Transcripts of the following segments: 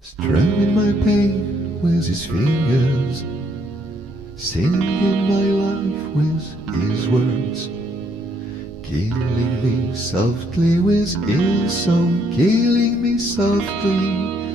Strumming my pain with his fingers, singing my life with his words, killing me softly with his song, killing me softly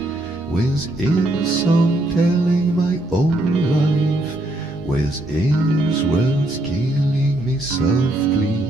with his song, telling my own life with his words, killing me softly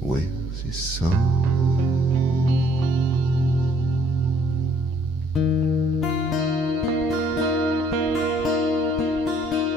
with his song.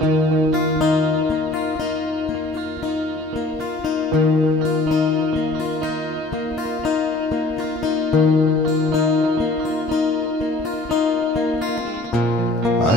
I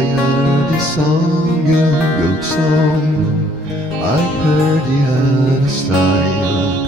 heard his song, a good song. I heard he had a style.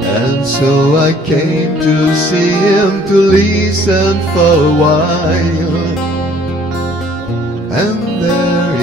And so I came to see him to listen for a while. And there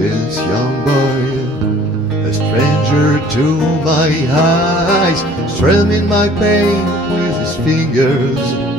this young boy, a stranger to my eyes, strumming my pain with his fingers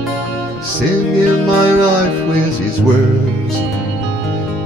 singing my life with his words,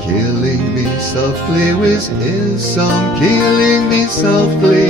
killing me softly with his song, killing me softly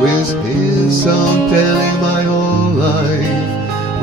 with his song, telling my whole life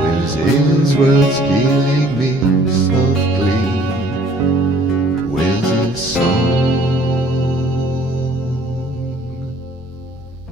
with his words, killing me softly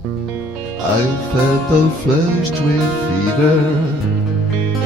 I felt all flushed with fever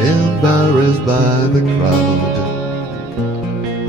embarrassed by the crowd.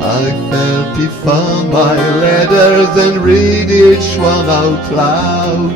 I felt he found my letters and read each one out loud.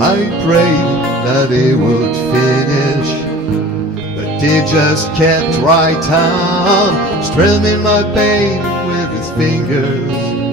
I prayed that he would finish, but he just kept right on, strumming my pain with his fingers,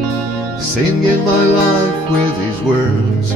singing my life with his words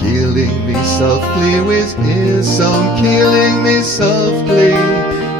killing me softly with his song, killing me softly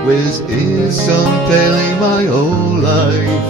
with his song, telling my whole life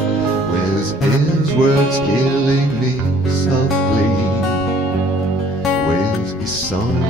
with his words, killing me softly with his song.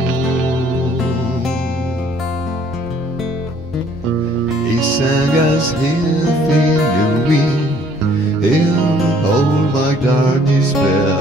He sang as if he knew in all my dark despair,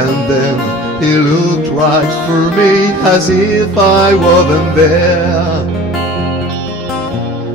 and then he looked right for me as if I wasn't there.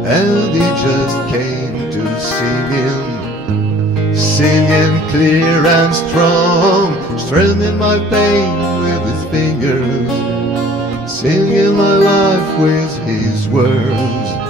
And he just came to sing him, singing clear and strong, strumming my pain with his fingers, singing my life with his words.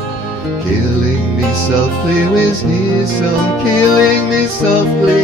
Killing me softly with his song, killing me softly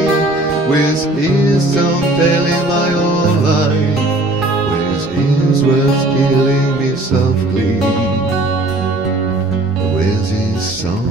with his song, telling my whole life. With his words, killing me softly. With his song.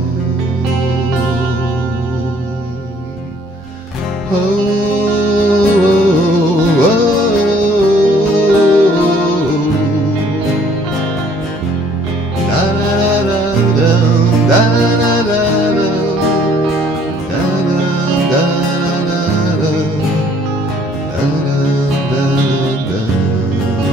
Oh,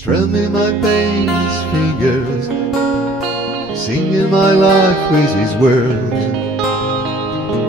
Strumming my his fingers, singing my life with his words,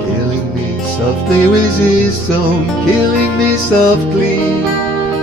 killing me softly with his song, killing me softly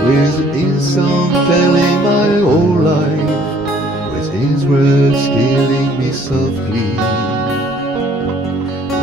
with his song, telling my whole life with his words, killing me softly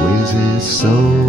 with his song.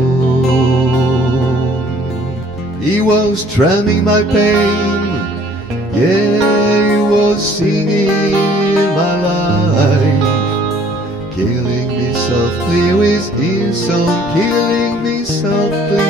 He was drumming my pain, yeah, he was singing my life, killing me softly with his song, killing me softly